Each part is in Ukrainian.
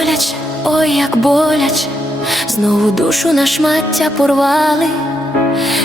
боляче, ой, як боляче, знову душу на шмаття порвали,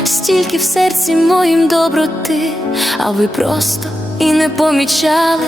стільки в серці моїм доброти, а ви просто і не помічали.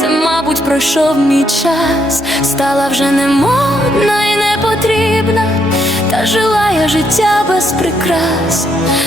Це, мабуть, пройшов мій час, стала вже немодна і не потрібна, та жила я життя без прикрас,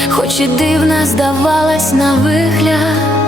хоч і дивна здавалась на вигляд.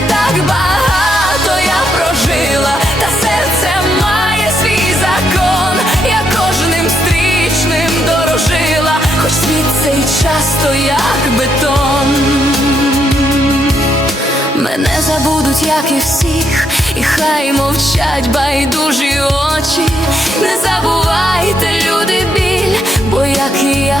Забудуть, як і всіх, і хай мовчать байдужі очі. Не забувайте, люди, біль, бо як і я,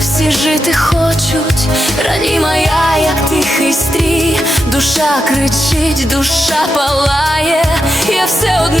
всі жити хочуть. Рані моя, як тихий стрій, душа кричить, душа палає, я все одно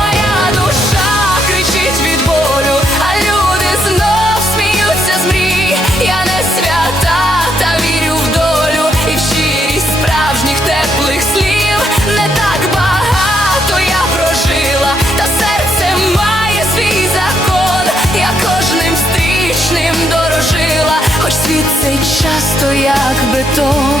як.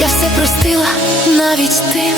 Я все простила навіть тим,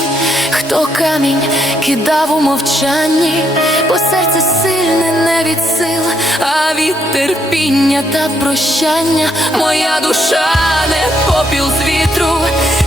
хто камінь кидав у мовчанні, бо серце сильне не від сил, а від терпіння та прощання. Моя душа не попіл з вітру,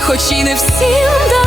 хоч і не всім